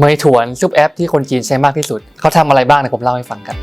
เมยถวนซุปแอปที่คนจีนใช้มากที่สุด เขาทำอะไรบ้างเดี๋ยวผมเล่าให้ฟังกัน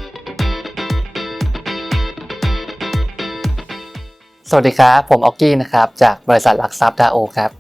สวัสดีครับ ผมออกกี้นะครับ จากบริษัทหลักทรัพย์ดาโอครับ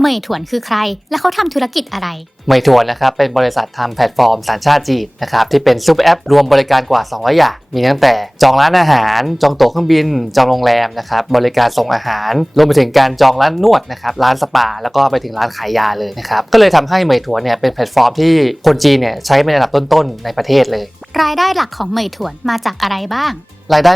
เหมยถวนคือใคร และเขาทำธุรกิจอะไรเมยถวนนะครับ เป็นบริษัททำแพลตฟอร์มสัญชาติจีนนะครับที่เป็นซุปแอปรวมบริการกว่า 200 อย่าง มีตั้งแต่จองร้านอาหาร จองตั๋วเครื่องบิน จองโรงแรมนะครับบริการส่งอาหาร รวมไปถึงการจองร้านนวดนะครับร้านสปา แล้วก็ไปถึงร้านขายยาเลยนะครับก็เลยทำให้เมยถวนเนี่ยเป็นแพลตฟอร์มที่คนจีนเนี่ยใช้เป็นอันดับต้นๆในประเทศเลย รายได้หลักของเหมยถวนมาจากอะไรบ้างรายได้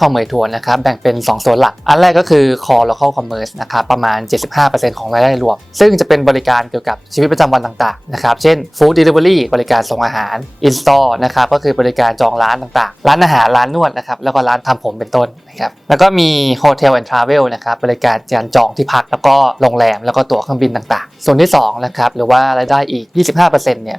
ของเหมยถวนนะครับแบ่งเป็น 2 ส่วนหลัก อันแรกก็คือ core local commerce นะครับประมาณ 75%ของรายได้รวม ซึ่งจะเป็นบริการเกี่ยวกับชีวิตประจำวันต่างๆนะครับเช่น food delivery บริการส่งอาหาร in store นะครับก็คือบริการจองร้านต่างๆ ร้านอาหารร้านนวดนะครับแล้วก็ร้านทำผมเป็นต้นนะครับแล้วก็มี hotel and travel นะครับบริการการจองที่พักแล้วก็โรงแรมแล้วก็ตั๋วเครื่องบินต่างๆ ส่วนที่2นะครับหรือว่ารายได้อีก 25%เนี่ย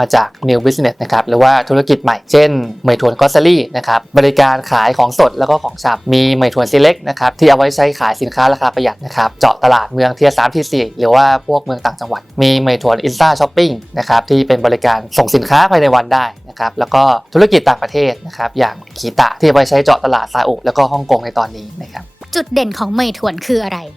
มาจาก new business นะครับหรือว่าธุรกิจใหม่เช่นเหมยถวน grocery นะครับบริการขายของสดแล้วก็ของชำมีเหมยถวนซีเล็กนะครับที่เอาไว้ใช้ขายสินค้าราคาประหยัดนะครับเจาะตลาดเมืองเทียสามทีสี่หรือว่าพวกเมืองต่างจังหวัด มีเหมยถวนอินสตาช้อปปิ้งนะครับที่เป็นบริการส่งสินค้าภายในวันได้นะครับแล้วก็ธุรกิจต่างประเทศนะครับอย่างขีตะที่เอาไว้ใช้เจาะตลาดซาอุแล้วก็ฮ่องกงในตอนนี้นะครับจุดเด่นของเหมยถวนคืออะไร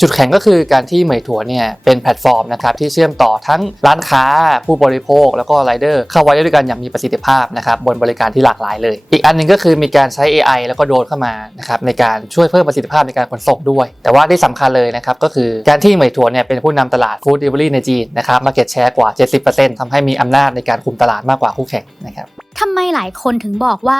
จุดแข็งก็คือการที่เหมยถัวเนี่ยเป็นแพลตฟอร์มนะครับที่เชื่อมต่อทั้งร้านค้าผู้บริโภค แล้วก็ไรเดอร์เข้าไว้ด้วยกันอย่างมีประสิทธิภาพนะครับบนบริการที่หลากหลายเลย อีกอันหนึงก็คือมีการใช้ AI แล้วก็โดรนเข้ามานะครับในการช่วยเพิ่มประสิทธิภาพในการขนส่งด้วย แต่ว่าที่สำคัญเลยนะครับก็คือการที่เหมยถัวเนี่ยเป็นผู้นำตลาดฟู้ดเดลิเวอรี่ในจีนนะครับมาเก็ตแชร์กว่า 70%ทำให้มีอำนาจในการคุมตลาดมากกว่าคู่แข่งนะครับำไมหลายคนถึงบอกว่า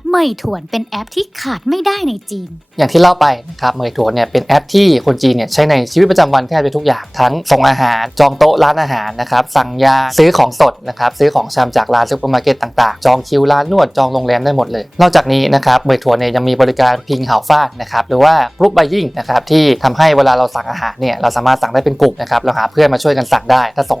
เมยถวนเป็นแอปที่ขาดไม่ได้ในจีน อย่างที่เล่าไปนะครับเมยถัวเนี่ยเป็นแอปที่คนจีนเนี่ยใช้ในชีวิตประจำวันแทบจะทุกอย่างทั้งส่งอาหาร จองโต๊ะร้านอาหารนะครับสั่งยาซื้อของสดนะครับซื้อของชำจากร้านซูเปอร์มาร์เก็ตต่างๆ จองคิวร้านนวดจองโรงแรมได้หมดเลย นอกจากนี้นะครับเมยถัวเนี่ยยังมีบริการพิงเห่าฟาดนะครับหรือว่ากรุ๊ปไบยิ่งนะครับที่ทำให้เวลาเราสั่งอาหารเนี่ยเราสามารถสั่งได้เป็นกลุ่มนะครับเราหาเพื่อนมาช่วยกันสั่งได้ถ้าส่ง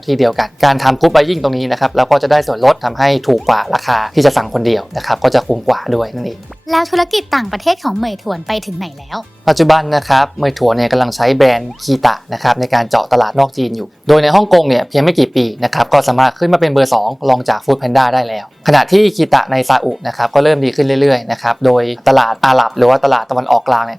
ที่เดียวกัน การทำกรุ๊ปไบยิ่งตรงนี้นะครับเราก็จะได้ส่วนลดทำให้ถูกกว่าราคาที่จะสั่งคนเดียวนะครับก็จะคุ้มกว่าด้วยนั่นเองแล้วธุรกิจต่างประเทศของเหมยถวนไปถึงไหนแล้ว ปัจจุบันนะครับเมยถัวเนี่ยกำลังใช้แบรนด์คีตะนะครับในการเจาะตลาดนอกจีนอยู่ โดยในฮ่องกงเนี่ยเพียงไม่กี่ปีนะครับก็สามารถขึ้นมาเป็นเบอร์ 2 รองจากฟู้ดแพนด้าได้แล้ว ขณะที่คีตะในซาอุนะครับก็เริ่มดีขึ้นเรื่อยๆนะครับโดยตลาดอาหรับ หรือว่าตลาดตะวันออกกลางเนี่ย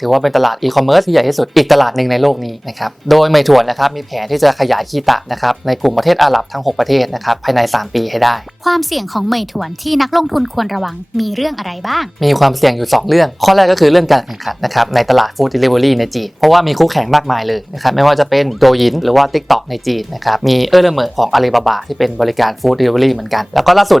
ถือว่าเป็นตลาดอีคอมเมิร์ซที่ใหญ่ที่สุดอีกตลาดหนึ่งในโลกนี้นะครับโดยเมยถัวนะครับมีแผนที่จะขยายคีตะนะครับในกลุ่มประเทศอาหรับทั้ง 6 ประเทศนะครับภายใน 3 ปีให้ได้ ความเสี่ยงของเหมยถวนที่นักลงทุนควรระวังมีเรื่องอะไรบ้าง มีความเสี่ยงอยู่ 2 เรื่อง ข้อแรกก็คือเรื่องการแข่งขันนะครับในตลาดฟู้ดเดลิเวอรี่ในจีน เพราะว่ามีคู่แข่งมากมายเลยนะครับไม่ว่าจะเป็นโดยินหรือว่า TikTok ในจีนนะครับมีเออร์เลเมอร์ของ Alibaba ที่เป็นบริการฟู้ดเดลิเวอรี่เหมือนกัน แล้วก็ล่าสุด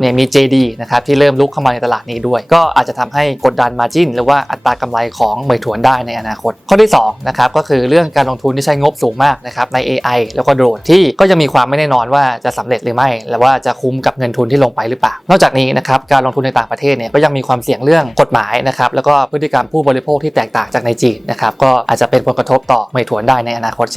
เนี่ยมี JD นะครับที่เริ่มลุกเข้ามาในตลาดนี้ด้วย ก็อาจจะทำให้กดดันมาจินหรือว่าอัตรากำไรของเหมยถวนได้ในอนาคต ข้อที่2นะครับก็คือเรื่องการลงทุนที่ใช้งบสูงมากนะครับใน AI แล้วก็โดรนที่ก็ยังมีความไม่แน่นอนว่าจะสำเร็จหรือไม่หรือว่าจะคุ้มกับเงินทุนที่ลงไปหรือเปล่า นอกจากนี้นะครับการลงทุนในต่างประเทศเนี่ยก็ยังมีความเสี่ยงเรื่องกฎหมายนะครับแล้วก็พฤติกรรมผู้บริโภคที่แตกต่างจากในจีนนะครับก็อาจจะเป็นผลกระทบต่อเหมยถวนได้ในอนาคตเ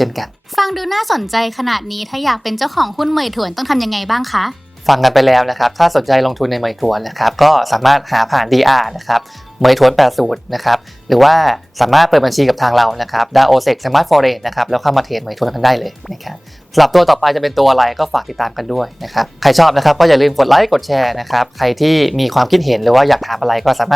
ช่นกัน ฟังดูน่าสนใจขนาดนี้ถ้าอยากเป็นเจ้าของหุ้นเหมยถวนต้องทำยังไงบ้างคะฟังกันไปแล้วนะครับ ถ้าสนใจลงทุนในเหมยถวนนะครับ ก็สามารถหาผ่าน DR นะครับเหมยถวน80นะครับ หรือว่าสามารถเปิดบัญชีกับทางเรานะครับดาโอเซกสมาร์ทฟอเรนนะครับ แล้วเข้ามาเทรดเหมยถวนกันได้เลยนะครับสำหรับตัวต่อไปจะเป็นตัวอะไรก็ฝากติดตามกันด้วยนะครับ ใครชอบนะครับก็อย่าลืมกดไลค์ กดแชร์นะครับ ใครที่มีความคิดเห็นหรือว่าอยากถามอะไรก็สาม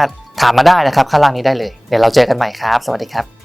ารถ ถามมาได้นะครับข้างล่างนี้ได้เลย เดี๋ยวเราเจอกันใหม่ครับ สวัสดีครับ